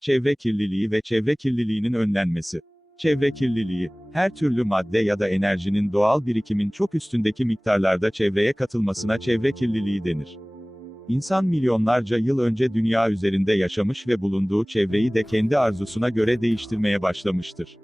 Çevre kirliliği ve çevre kirliliğinin önlenmesi. Çevre kirliliği, her türlü madde ya da enerjinin doğal birikimin çok üstündeki miktarlarda çevreye katılmasına çevre kirliliği denir. İnsan milyonlarca yıl önce dünya üzerinde yaşamış ve bulunduğu çevreyi de kendi arzusuna göre değiştirmeye başlamıştır.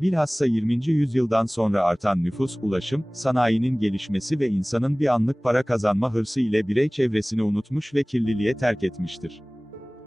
Bilhassa 20. yüzyıldan sonra artan nüfus, ulaşım, sanayinin gelişmesi ve insanın bir anlık para kazanma hırsı ile birey çevresini unutmuş ve kirliliğe terk etmiştir.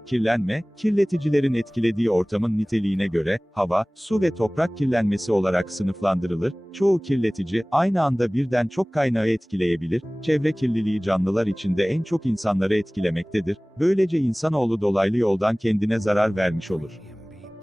Kirlenme, kirleticilerin etkilediği ortamın niteliğine göre, hava, su ve toprak kirlenmesi olarak sınıflandırılır. Çoğu kirletici, aynı anda birden çok kaynağı etkileyebilir. Çevre kirliliği canlılar içinde en çok insanları etkilemektedir. Böylece insanoğlu dolaylı yoldan kendine zarar vermiş olur.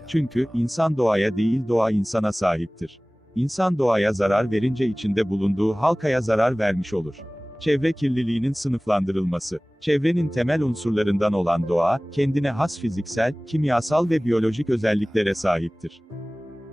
Çünkü, insan doğaya değil doğa insana sahiptir. İnsan doğaya zarar verince içinde bulunduğu halkaya zarar vermiş olur. Çevre kirliliğinin sınıflandırılması. Çevrenin temel unsurlarından olan doğa, kendine has fiziksel, kimyasal ve biyolojik özelliklere sahiptir.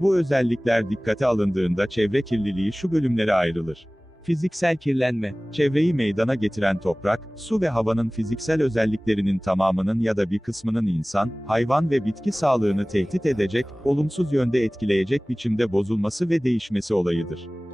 Bu özellikler dikkate alındığında çevre kirliliği şu bölümlere ayrılır. Fiziksel kirlenme, çevreyi meydana getiren toprak, su ve havanın fiziksel özelliklerinin tamamının ya da bir kısmının insan, hayvan ve bitki sağlığını tehdit edecek, olumsuz yönde etkileyecek biçimde bozulması ve değişmesi olayıdır.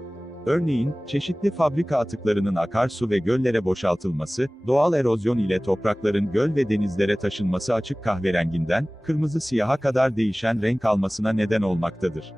Örneğin, çeşitli fabrika atıklarının akarsu ve göllere boşaltılması, doğal erozyon ile toprakların göl ve denizlere taşınması açık kahverenginden, kırmızı siyaha kadar değişen renk almasına neden olmaktadır.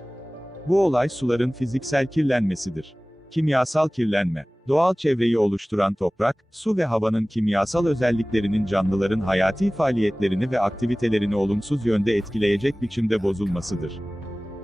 Bu olay suların fiziksel kirlenmesidir. Kimyasal kirlenme. Doğal çevreyi oluşturan toprak, su ve havanın kimyasal özelliklerinin canlıların hayati faaliyetlerini ve aktivitelerini olumsuz yönde etkileyecek biçimde bozulmasıdır.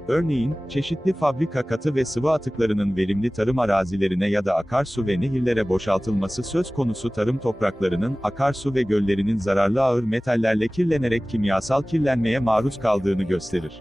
Örneğin, çeşitli fabrika katı ve sıvı atıklarının verimli tarım arazilerine ya da akarsu ve nehirlere boşaltılması söz konusu tarım topraklarının, akarsu ve göllerinin zararlı ağır metallerle kirlenerek kimyasal kirlenmeye maruz kaldığını gösterir.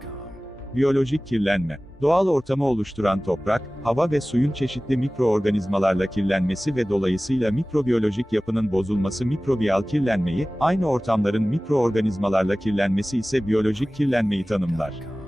Biyolojik kirlenme. Doğal ortamı oluşturan toprak, hava ve suyun çeşitli mikroorganizmalarla kirlenmesi ve dolayısıyla mikrobiyolojik yapının bozulması mikrobiyal kirlenmeyi, aynı ortamların mikroorganizmalarla kirlenmesi ise biyolojik kirlenmeyi tanımlar.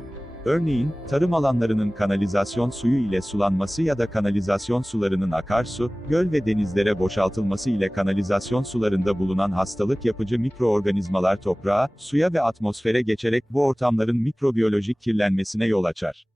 Örneğin, tarım alanlarının kanalizasyon suyu ile sulanması ya da kanalizasyon sularının akarsu, göl ve denizlere boşaltılması ile kanalizasyon sularında bulunan hastalık yapıcı mikroorganizmalar toprağa, suya ve atmosfere geçerek bu ortamların mikrobiyolojik kirlenmesine yol açar.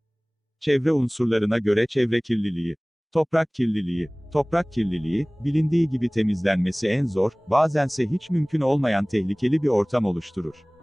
Çevre unsurlarına göre çevre kirliliği. Toprak kirliliği. Toprak kirliliği, bilindiği gibi temizlenmesi en zor, bazense hiç mümkün olmayan tehlikeli bir ortam oluşturur.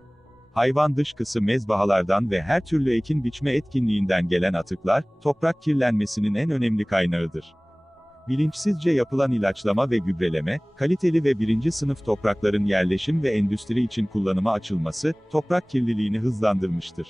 Hayvan dışkısı mezbahalardan ve her türlü ekin biçme etkinliğinden gelen atıklar, toprak kirlenmesinin en önemli kaynağıdır. Bilinçsizce yapılan ilaçlama ve gübreleme, kaliteli ve birinci sınıf toprakların yerleşim ve endüstri için kullanıma açılması, toprak kirliliğini hızlandırmıştır.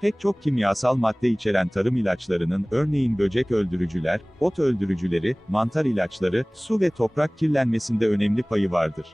Pek çok kimyasal madde içeren tarım ilaçlarının, örneğin böcek öldürücüler, ot öldürücüleri, mantar ilaçları, su ve toprak kirlenmesinde önemli payı vardır.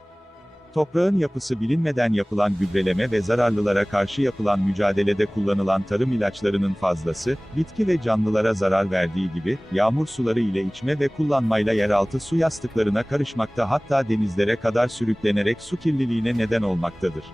Toprağın yapısı bilinmeden yapılan gübreleme ve zararlılara karşı yapılan mücadelede kullanılan tarım ilaçlarının fazlası, bitki ve canlılara zarar verdiği gibi, yağmur suları ile içme ve kullanmayla yeraltı su yastıklarına karışmakta hatta denizlere kadar sürüklenerek su kirliliğine neden olmaktadır.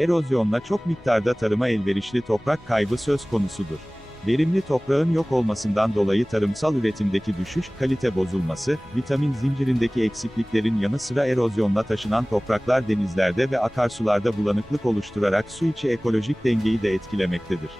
Erozyonla çok miktarda tarıma elverişli toprak kaybı söz konusudur. Verimli toprağın yok olmasından dolayı tarımsal üretimdeki düşüş, kalite bozulması, vitamin zincirindeki eksikliklerin yanı sıra erozyonla taşınan topraklar denizlerde ve akarsularda bulanıklık oluşturarak su içi ekolojik dengeyi de etkilemektedir.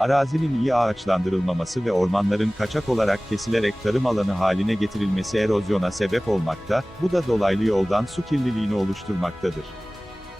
Arazinin iyi ağaçlandırılmaması ve ormanların kaçak olarak kesilerek tarım alanı haline getirilmesi erozyona sebep olmakta, bu da dolaylı yoldan su kirliliğini oluşturmaktadır.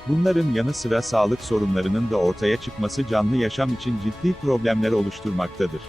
Bunların yanı sıra sağlık sorunlarının da ortaya çıkması canlı yaşam için ciddi problemler oluşturmaktadır.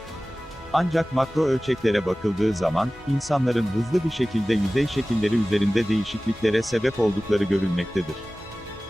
Ancak makro ölçeklere bakıldığı zaman, insanların hızlı bir şekilde yüzey şekilleri üzerinde değişikliklere sebep oldukları görülmektedir.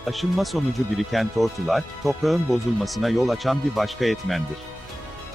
Aşınma sonucu biriken tortular, toprağın bozulmasına yol açan bir başka etmendir.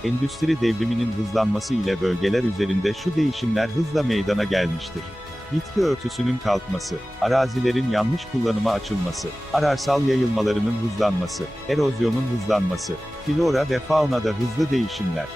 Endüstri devriminin hızlanması ile bölgeler üzerinde şu değişimler hızla meydana gelmiştir. Bitki örtüsünün kalkması, arazilerin yanlış kullanıma açılması, ararsal yayılmalarının hızlanması, erozyonun hızlanması, flora ve faunada hızlı değişimler.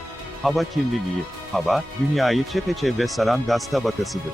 Hava kirliliği, hava, dünyayı çepeçevre saran gaz tabakasıdır.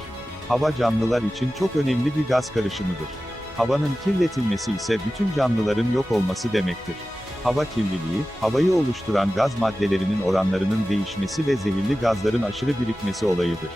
Hava canlılar için çok önemli bir gaz karışımıdır. Havanın kirletilmesi ise bütün canlıların yok olması demektir. Hava kirliliği, havayı oluşturan gaz maddelerinin oranlarının değişmesi ve zehirli gazların aşırı birikmesi olayıdır.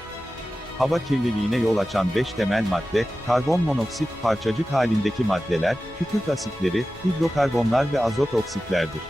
Hava kirliliğine yol açan 5 temel madde, karbon monoksit, parçacık halindeki maddeler, kükürt asitleri, hidrokarbonlar ve azot oksitlerdir.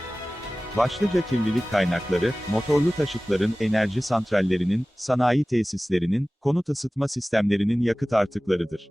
Başlıca kirlilik kaynakları, motorlu taşıtların, enerji santrallerinin, sanayi tesislerinin, konut ısıtma sistemlerinin yakıt artıklarıdır.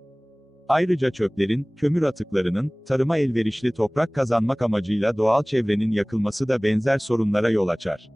Ayrıca çöplerin, kömür atıklarının, tarıma elverişli toprak kazanmak amacıyla doğal çevrenin yakılması da benzer sorunlara yol açar.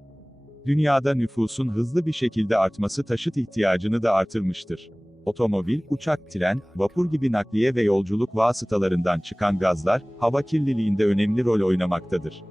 Dünyada nüfusun hızlı bir şekilde artması taşıt ihtiyacını da artırmıştır. Otomobil, uçak, tren, vapur gibi nakliye ve yolculuk vasıtalarından çıkan gazlar, hava kirliliğinde önemli rol oynamaktadır.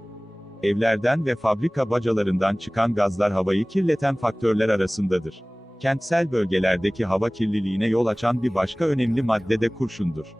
Evlerden ve fabrika bacalarından çıkan gazlar havayı kirleten faktörler arasındadır. Kentsel bölgelerdeki hava kirliliğine yol açan bir başka önemli madde de kurşundur.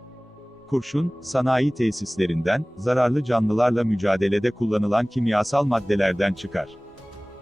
Kurşun, sanayi tesislerinden, zararlı canlılarla mücadelede kullanılan kimyasal maddelerden çıkar.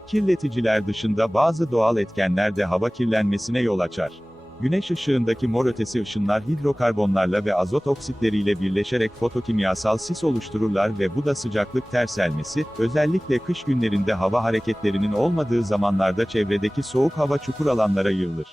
Kirleticiler dışında bazı doğal etkenler de hava kirlenmesine yol açar. Güneş ışığındaki mor ötesi ışınlar hidrokarbonlarla ve azot oksitleriyle birleşerek fotokimyasal sis oluştururlar ve bu da sıcaklık terselmesi, özellikle kış günlerinde hava hareketlerinin olmadığı zamanlarda çevredeki soğuk hava çukur alanlara yığılır.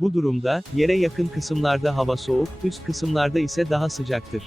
Bu durumda, yere yakın kısımlarda hava soğuk, üst kısımlarda ise daha sıcaktır.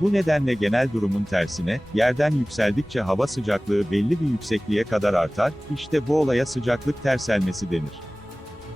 Bu nedenle genel durumun tersine, yerden yükseldikçe hava sıcaklığı belli bir yüksekliğe kadar artar, işte bu olaya sıcaklık terselmesi denir.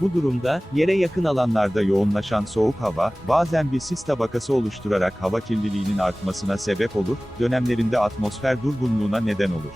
Bu durumda, Yere yakın alanlarda yoğunlaşan soğuk hava, bazen bir sis tabakası oluşturarak hava kirliliğinin artmasına sebep olur, dönemlerinde atmosfer durgunluğuna neden olur.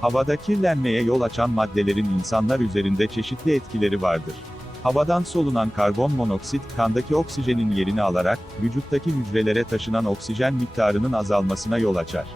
Havada kirlenmeye yol açan maddelerin insanlar üzerinde çeşitli etkileri vardır. Havadan solunan karbon monoksit, kandaki oksijenin yerini alarak, vücuttaki hücrelere taşınan oksijen miktarının azalmasına yol açar.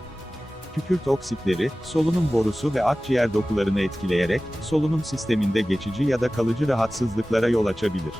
Kükürt oksitleri, solunum borusu ve akciğer dokularını etkileyerek, solunum sisteminde geçici ya da kalıcı rahatsızlıklara yol açabilir.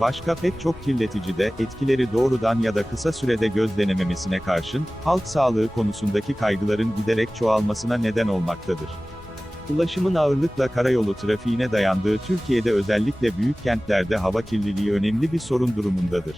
Başka pek çok kirletici de, etkileri doğrudan ya da kısa sürede gözlenememesine karşın, halk sağlığı konusundaki kaygıların giderek çoğalmasına neden olmaktadır. Ulaşımın ağırlıkla karayolu trafiğine dayandığı Türkiye'de özellikle büyük kentlerde hava kirliliği önemli bir sorun durumundadır.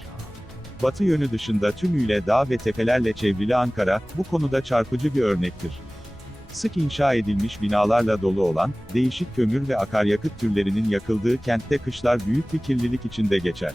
Batı yönü dışında tümüyle dağ ve tepelerle çevrili Ankara, bu konuda çarpıcı bir örnektir. Sık inşa edilmiş binalarla dolu olan, değişik kömür ve akaryakıt türlerinin yakıldığı kentte kışlar büyük bir kirlilik içinde geçer.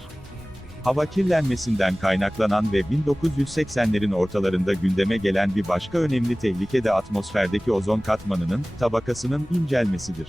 Hava kirlenmesinden kaynaklanan ve 1980'lerin ortalarında gündeme gelen bir başka önemli tehlike de atmosferdeki ozon katmanının, tabakasının incelmesidir.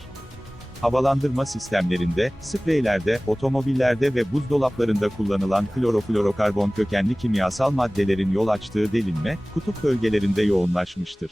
Havalandırma sistemlerinde, spreylerde, otomobillerde ve buzdolaplarında kullanılan kloroflorokarbon kökenli kimyasal maddelerin yol açtığı delinme, kutup bölgelerinde yoğunlaşmıştır.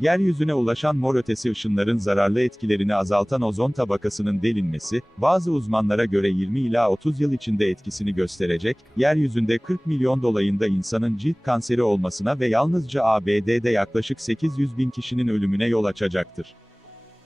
Yeryüzüne ulaşan mor ötesi ışınların zararlı etkilerini azaltan ozon tabakasının delinmesi, bazı uzmanlara göre 20 ila 30 yıl içinde etkisini gösterecek, yeryüzünde 40 milyon dolayında insanın cilt kanseri olmasına ve yalnızca ABD'de yaklaşık 800 bin kişinin ölümüne yol açacaktır.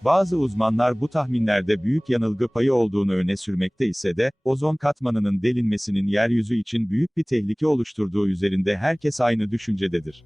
Bazı uzmanlar bu tahminlerde büyük yanılgı payı olduğunu öne sürmekte ise de, ozon katmanının delinmesinin yeryüzü için büyük bir tehlike oluşturduğu üzerinde herkes aynı düşüncededir.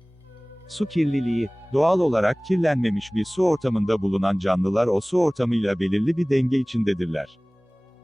Su kirliliği, Doğal olarak kirlenmemiş bir su ortamında bulunan canlılar o su ortamıyla belirli bir denge içindedirler.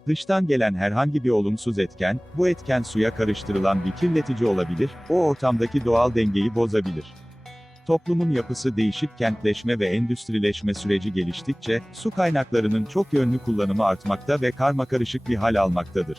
Dıştan gelen herhangi bir olumsuz etken, bu etken suya karıştırılan bir kirletici olabilir, o ortamdaki doğal dengeyi bozabilir. Toplumun yapısı değişip kentleşme ve endüstrileşme süreci geliştikçe, su kaynaklarının çok yönlü kullanımı artmakta ve karmakarışık bir hal almaktadır.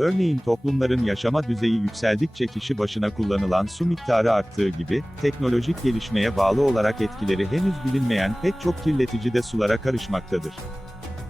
Örneğin toplumların yaşama düzeyi yükseldikçe kişi başına kullanılan su miktarı arttığı gibi, teknolojik gelişmeye bağlı olarak etkileri henüz bilinmeyen pek çok kirletici de sulara karışmaktadır.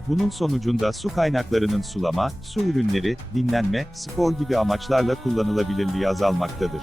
Bunun sonucunda su kaynaklarının sulama, su ürünleri, dinlenme, spor gibi amaçlarla kullanılabilirliği azalmaktadır.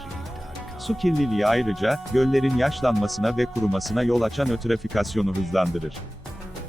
Su kirliliği ayrıca, göllerin yaşlanmasına ve kurumasına yol açan ötrafikasyonu hızlandırır.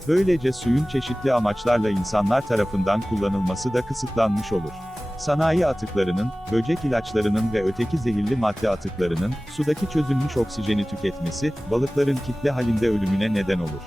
Böylece suyun çeşitli amaçlarla insanlar tarafından kullanılması da kısıtlanmış olur. Sanayi atıklarının, böcek ilaçlarının ve öteki zehirli madde atıklarının, sudaki çözülmüş oksijeni tüketmesi, balıkların kitle halinde ölümüne neden olur.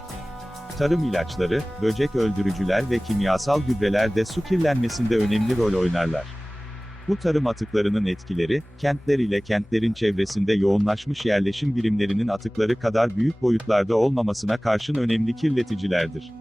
Tarım ilaçları, böcek öldürücüler ve kimyasal gübreler de su kirlenmesinde önemli rol oynarlar. Bu tarım atıklarının etkileri, kentler ile kentlerin çevresinde yoğunlaşmış yerleşim birimlerinin atıkları kadar büyük boyutlarda olmamasına karşın önemli kirleticilerdir.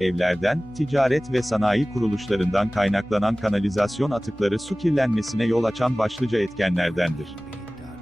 Evlerden, ticaret ve sanayi kuruluşlarından kaynaklanan kanalizasyon atıkları su kirlenmesine yol açan başlıca etkenlerdendir.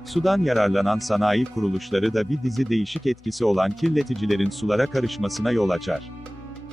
Sudan yararlanan sanayi kuruluşları da bir dizi değişik etkisi olan kirleticilerin sulara karışmasına yol açar.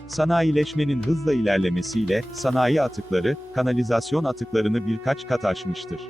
Sanayileşmenin hızla ilerlemesiyle, sanayi atıkları, kanalizasyon atıklarını birkaç kat aşmıştır.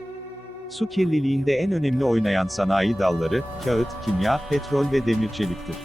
Su kirliliğinde en önemli oynayan sanayi dalları, kağıt, kimya, petrol ve demir çeliktir.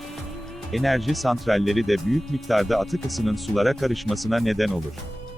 Enerji santralleri de büyük miktarda atık ısının sulara karışmasına neden olur.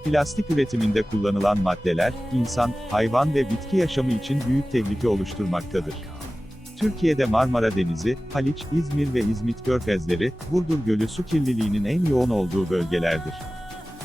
Plastik üretiminde kullanılan maddeler, insan, hayvan ve bitki yaşamı için büyük tehlike oluşturmaktadır. Türkiye'de Marmara Denizi, Haliç, İzmir ve İzmit Körfezleri, Burdur Gölü su kirliliğinin en yoğun olduğu bölgelerdir.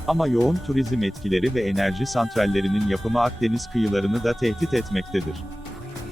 Ama yoğun turizm etkileri ve enerji santrallerinin yapımı Akdeniz kıyılarını da tehdit etmektedir.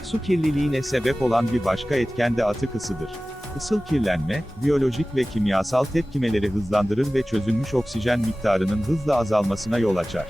Su kirliliğine sebep olan bir başka etken de atık ısıdır. Isıl kirlenme, biyolojik ve kimyasal tepkimeleri hızlandırır ve çözülmüş oksijen miktarının hızla azalmasına yol açar.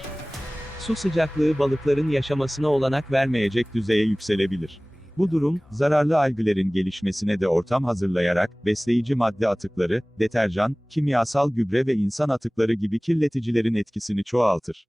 Su sıcaklığı balıkların yaşamasına olanak Vermeyecek düzeye yükselebilir. Bu durum, zararlı alglerin gelişmesine de ortam hazırlayarak, besleyici madde atıkları, deterjan, kimyasal gübre ve insan atıkları gibi kirleticilerin etkisini çoğaltır.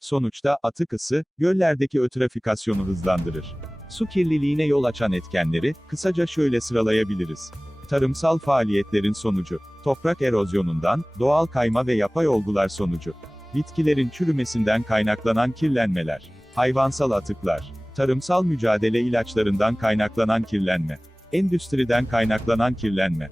Sonuçta, atık ısı, göllerdeki ötrafikasyonu hızlandırır. Su kirliliğine yol açan etkenleri, kısaca şöyle sıralayabiliriz. Tarımsal faaliyetlerin sonucu, toprak erozyonundan, doğal kayma ve yapay olgular sonucu, bitkilerin çürümesinden kaynaklanan kirlenmeler, hayvansal atıklar, tarımsal mücadele ilaçlarından kaynaklanan kirlenme, endüstriden kaynaklanan kirlenme,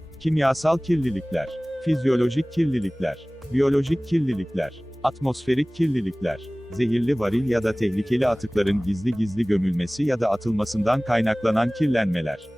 kimyasal kirlilikler, fizyolojik kirlilikler, biyolojik kirlilikler, atmosferik kirlilikler, zehirli varil ya da tehlikeli atıkların gizli gizli gömülmesi ya da atılmasından kaynaklanan kirlenmeler,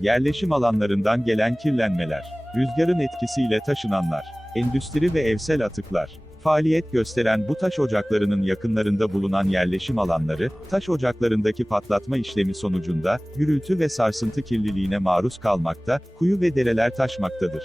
yerleşim alanlarından gelen kirlenmeler, rüzgarın etkisiyle taşınanlar, endüstri ve evsel atıklar, Faaliyet gösteren bu taş ocaklarının yakınlarında bulunan yerleşim alanları, taş ocaklarındaki patlatma işlemi sonucunda, gürültü ve sarsıntı kirliliğine maruz kalmakta, kuyu ve dereler taşmaktadır.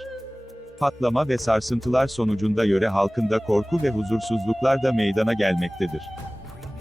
Patlama ve sarsıntılar sonucunda yöre halkında korku ve huzursuzluklar da meydana gelmektedir.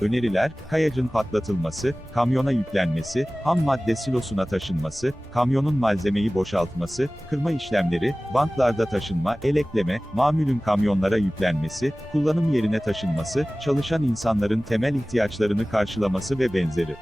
Öneriler, kayacın patlatılması, kamyona yüklenmesi, ham madde silosuna taşınması, kamyonun malzemeyi boşaltması, kırma işlemleri, bantlarda taşınma, elekleme, mamülün kamyonlara yüklenmesi, kullanım yerine taşınması, çalışan insanların temel ihtiyaçlarını karşılaması ve benzeri.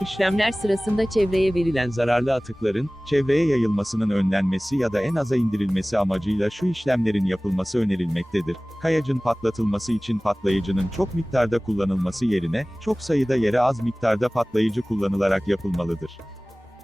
İşlemler sırasında çevreye verilen zararlı atıkların, Çevreye yayılmasının önlenmesi ya da en aza indirilmesi amacıyla şu işlemlerin yapılması önerilmektedir. Kayacın patlatılması için patlayıcının çok miktarda kullanılması yerine, çok sayıda yere az miktarda patlayıcı kullanılarak yapılmalıdır.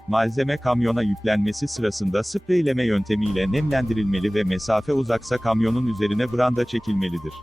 Malzeme kamyona yüklenmesi sırasında spreyleme yöntemiyle nemlendirilmeli ve mesafe uzaksa kamyonun üzerine branda çekilmelidir.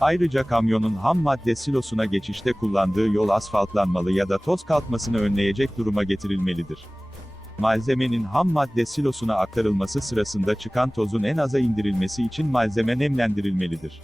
Ayrıca kamyonun ham madde silosuna geçişte kullandığı yol asfaltlanmalı ya da toz kalkmasını önleyecek duruma getirilmelidir. Malzemenin ham madde silosuna aktarılması sırasında çıkan tozun en aza indirilmesi için malzeme nemlendirilmelidir.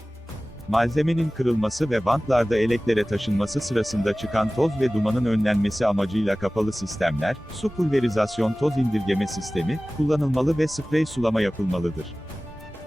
Malzemenin kırılması ve bantlarda eleklere taşınması sırasında çıkan toz ve dumanın önlenmesi amacıyla kapalı sistemler, su pulverizasyon toz indirgeme sistemi, kullanılmalı ve sprey sulama yapılmalıdır.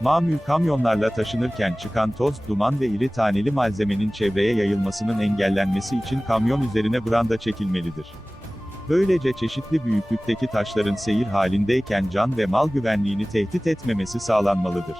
Mamül kamyonlarla taşınırken çıkan toz, duman ve iri taneli malzemenin çevreye yayılmasının engellenmesi için kamyon üzerine branda çekilmelidir. Böylece çeşitli büyüklükteki taşların seyir halindeyken can ve mal güvenliğini tehdit etmemesi sağlanmalıdır.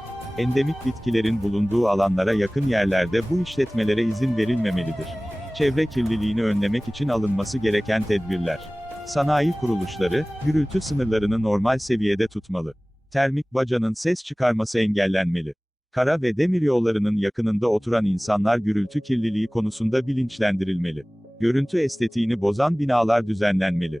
Endemik bitkilerin bulunduğu alanlara yakın yerlerde bu işletmelere izin verilmemelidir. Çevre kirliliğini önlemek için alınması gereken tedbirler. Sanayi kuruluşları, gürültü sınırlarını normal seviyede tutmalı. Termik bacanın ses çıkarması engellenmeli. Kara ve demir yollarının yakınında oturan insanlar gürültü kirliliği konusunda bilinçlendirilmeli. Görüntü estetiğini bozan binalar düzenlenmeli.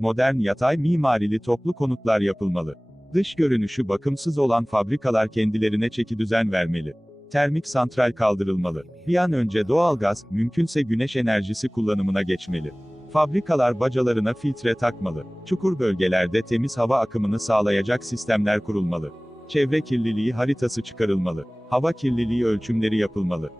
Modern yatay mimarili toplu konutlar yapılmalı. Dış görünüşü bakımsız olan fabrikalar kendilerine çeki düzen vermeli. Termik santral kaldırılmalı. Bir an önce doğalgaz, mümkünse güneş enerjisi kullanımına geçmeli. Fabrikalar bacalarına filtre takmalı. Çukur bölgelerde temiz hava akımını sağlayacak sistemler kurulmalı. Çevre kirliliği haritası çıkarılmalı. Hava kirliliği ölçümleri yapılmalı.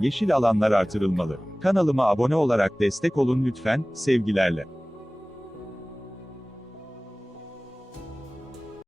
Yeşil alanlar artırılmalı. Kanalıma abone olarak destek olun lütfen, sevgilerle.